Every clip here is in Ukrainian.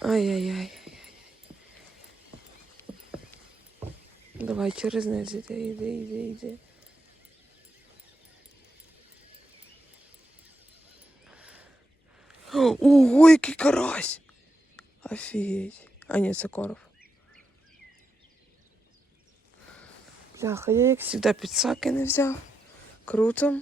Ай-яй-яй. Давай через низ іди, іди, іди, іди. Ого, який карась! Офігеть. А ні, це коров. Бляха, я як завжди підсаки не взяв. Круто.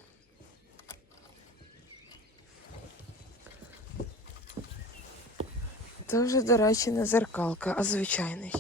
Це вже, до речі, не зеркалка, а звичайний.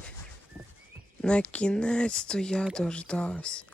На кінець-то я дождався.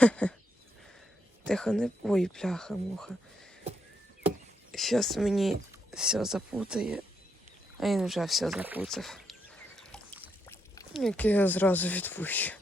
Тихо не. Ой, пляха, муха. Щас мені все запутає. А він вже все запутав. Яке я зразу відпущу.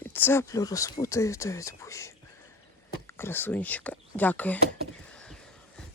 І цеплю, розпутаю та відпущу. Красунчика. Дякую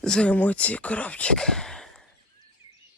за емоції, коробчик.